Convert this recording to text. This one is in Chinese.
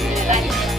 来。